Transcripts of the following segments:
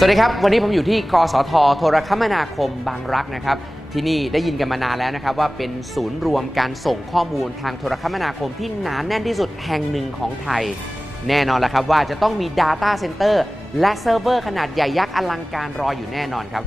สวัสดีครับ วันนี้ผมอยู่ที่กสทโทรคมนาคมบางรักนะครับ ที่นี่ได้ยินกันมานานแล้วนะครับ ว่าเป็นศูนย์รวมการส่งข้อมูลทางโทรคมนาคมที่หนานแน่นที่สุดแห่งหนึ่งของไทย แน่นอนแล้วครับว่าจะต้องมี Data Center และเซิร์ฟเวอร์ขนาดใหญ่ยักษ์อลังการรออยู่แน่นอนครับ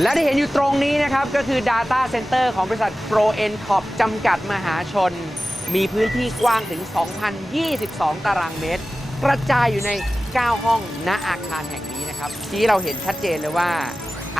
และที่เห็นอยู่ตรงนี้นะครับ ก็คือ Data Center ของบริษัท Pro n c o p จำกัดมหาชน มีพื้นที่กว้างถึง 2,022 ตารางเมตร กระจายอยู่ใน 9 ห้องณอาคารแห่งนี้นะครับที่เราเห็นชัดเจนเลยว่า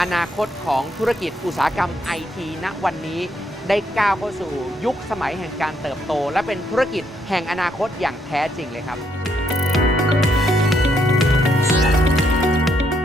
อนาคตของธุรกิจอุตสาหกรรมไอทีณวันนี้ได้ก้าวเข้าสู่ยุคสมัยแห่งการเติบโต และเป็นธุรกิจแห่งอนาคตอย่างแท้จริงเลยครับ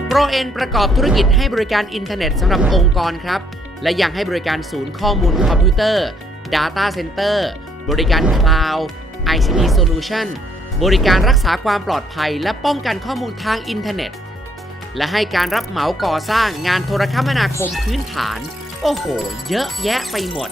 โปรเอ็นประกอบธุรกิจให้บริการอินเทอร์เน็ตสำหรับองค์กรครับ และยังให้บริการศูนย์ข้อมูลคอมพิวเตอร์ Data Center บริการ Cloud ICT Solution บริการรักษาความปลอดภัย และป้องกันข้อมูลทางอินเทอร์เน็ต และให้การรับเหมาก่อสร้างงานโทรคมนาคมพื้นฐาน โอ้โห เยอะแยะไปหมด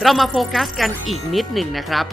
เรามาโฟกัสกันอีกนิดหนึ่งนะครับ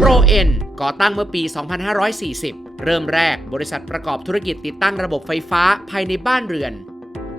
Pro N ก่อตั้งเมื่อปี 2540 เริ่มแรกบริษัทประกอบธุรกิจติดตั้งระบบไฟฟ้าภายในบ้านเรือน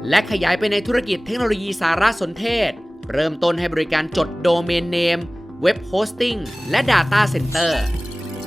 และขยายไปในธุรกิจเทคโนโลยีสารสนเทศ เริ่มต้นให้บริการจดโดเมนเนม เว็บโฮสติ้งและ Data Center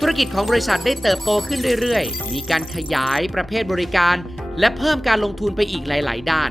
ธุรกิจของบริษัทได้เติบโตขึ้นเรื่อยๆ มีการขยายประเภทบริการ และเพิ่มการลงทุนไปอีกหลาย ๆ ด้าน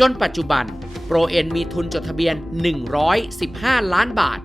จนปัจจุบันโปรเอ็นมีทุนจดทะเบียน 115 ล้านบาท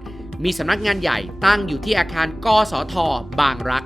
มีสำนักงานใหญ่ตั้งอยู่ที่อาคารกสทบางรัก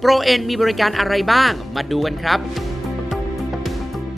โปรเอ็นมีบริการอะไรบ้างมาดูกันครับ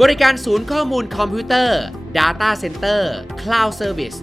บริการศูนย์ข้อมูลคอมพิวเตอร์ Data Center Cloud Service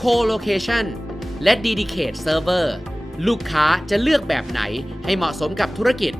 Co-location และ dedicated Server ลูกค้าจะเลือกแบบไหนให้เหมาะสมกับธุรกิจ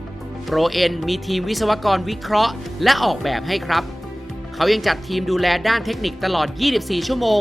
โปรเอ็นมีทีมวิศวกรวิเคราะห์ และออกแบบให้ครับ เขายังจัดทีมดูแลด้านเทคนิคตลอด 24 ชั่วโมง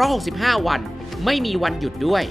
365 วัน ไม่มีวันหยุดด้วย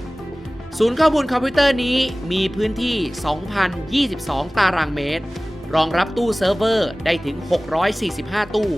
ศูนย์ข้อมูลคอมพิวเตอร์นี้มีพื้นที่ 2,022 ตารางเมตร รองรับตู้เซิร์ฟเวอร์ได้ถึง 645 ตู้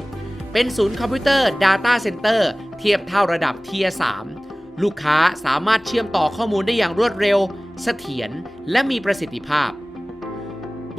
เป็นศูนย์คอมพิวเตอร์ Data Center เทียบเท่าระดับเทีย3ลูกค้าสามารถเชื่อมต่อข้อมูลได้อย่างรวดเร็ว เสถียรและมีประสิทธิภาพ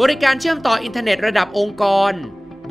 บริการเชื่อมต่ออินเทอร์เน็ตระดับองค์กร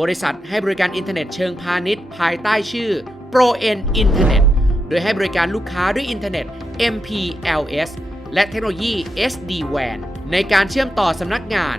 บริษัทให้บริการอินเทอร์เน็ตเชิงพาณิชย์ ภายใต้ชื่อ ProN Internet โดยให้บริการลูกค้าด้วยอินเทอร์เน็ต MPLS และเทคโนโลยี SD-WAN ในการเชื่อมต่อสำนักงาน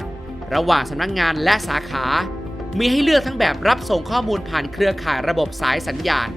ระหว่างสำนักงานและสาขา มีให้เลือกทั้งแบบรับส่งข้อมูลผ่านเครือข่ายระบบสายสัญญาณ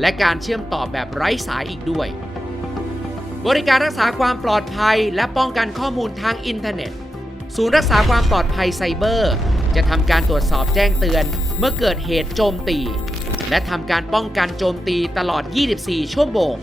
และการเชื่อมต่อแบบไร้สายอีกด้วย บริการรักษาความปลอดภัย และป้องกันข้อมูลทางอินเทอร์เน็ต ศูนย์รักษาความปลอดภัยไซเบอร์ จะทำการตรวจสอบแจ้งเตือน เมื่อเกิดเหตุโจมตี และทำการป้องกันโจมตีตลอด 24 ชั่วโมง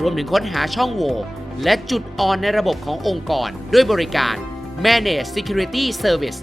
รวมถึงค้นหาช่องโหว่และจุดอ่อนในระบบขององค์กร ด้วยบริการ Manage Security Service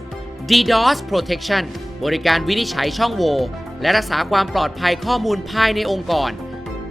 DDoS Protection บริการวินิจฉัยช่องโหว่และรักษาความปลอดภัยข้อมูลภายในองค์กร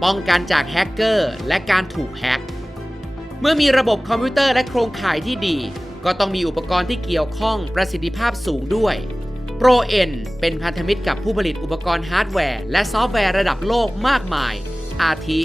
ป้องกันจากแฮกเกอร์และการถูกแฮก เมื่อมีระบบคอมพิวเตอร์และโครงข่ายที่ดี ก็ต้องมีอุปกรณ์ที่เกี่ยวข้องประสิทธิภาพสูงด้วย Pro N เป็นพันธมิตรกับผู้ผลิตอุปกรณ์ฮาร์ดแวร์ และซอฟต์แวร์ระดับโลกมากมาย อาทิ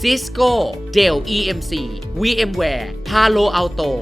Cisco Dell EMC VMware Palo Alto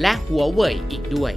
และหัวเว่ยอีกด้วย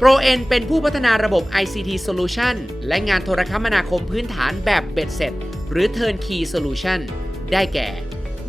Pro N เป็นผู้พัฒนาระบบ ICT Solution และงานโทรคมนาคมพื้นฐานแบบเบ็ดเสร็จ หรือ Turnkey Solution ได้แก่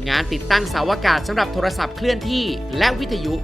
งานติดตั้งเสาอากาศสำหรับโทรศัพท์เคลื่อนที่และวิทยุ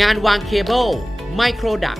งานวางเคเบิลไมโครดัก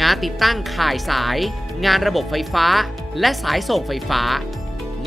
งานติดตั้งข่ายสาย งานระบบไฟฟ้า และสายส่งไฟฟ้า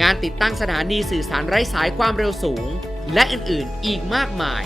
งานติดตั้งสถานีสื่อสารไร้สายความเร็วสูง และอื่นๆอีกมากมาย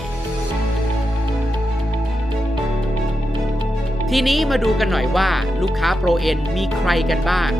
ทีนี้มาดูกันหน่อยว่าลูกค้าโปรเอ็นมีใครกันบ้าง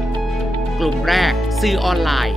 กลุ่มแรก สื่อออนไลน์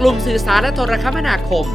กลุ่มสื่อสารและโทรคมนาคม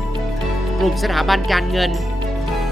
ลุ่มสถาบันการเงิน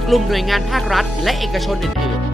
กลุ่มหน่วยงานภาครัฐ และเอกชนอื่นๆ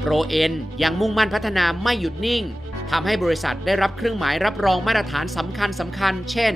โปรเอ็นยังมุ่งมั่นพัฒนาไม่หยุดนิ่งทำให้บริษัทได้รับเครื่องหมายรับรองมาตรฐานสำคัญสำคัญ เช่น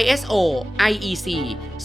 ISO IEC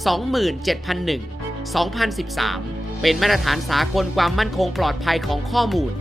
27001 2013 เป็นมาตรฐานสากลความมั่นคงปลอดภัยของข้อมูล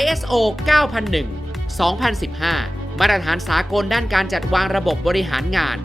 ISO 9001 2015 มาตรฐานสากลด้านการจัดวางระบบบริหารงาน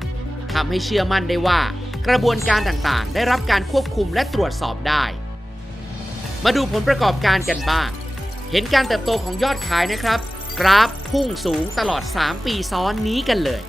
ทำให้เชื่อมั่นได้ว่า กระบวนการต่างๆ ได้รับการควบคุมและตรวจสอบได้ มาดูผลประกอบการกันบ้าง เห็นการเติบโตของยอดขายนะครับ กราฟพุ่งสูงตลอด 3 ปีซ้อนนี้กันเลย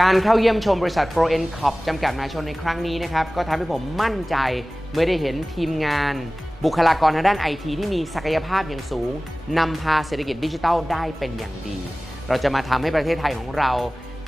การเข้าเยี่ยมชมบริษัท Pro n c o p จำกัดมาชนในครั้งนี้นะครับ ก็ทำให้ผมมั่นใจเมื่อได้เห็นทีมงาน บุคลากรทางด้านไอทีที่มีศักยภาพอย่างสูงนำพาเศรษฐกิจดิจิทัลได้เป็นอย่างดี เราจะมาทำให้ประเทศไทยของเรา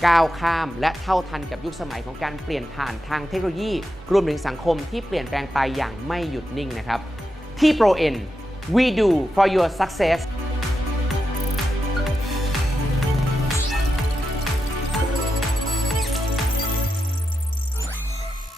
ก้าวข้ามและเท่าทันกับยุคสมัยของการเปลี่ยนผ่านทางเทคโนโลยี รวมถึงสังคมที่เปลี่ยนแปลงไปอย่างไม่หยุดนิ่งนะครับ ที่ Pro N we do for your success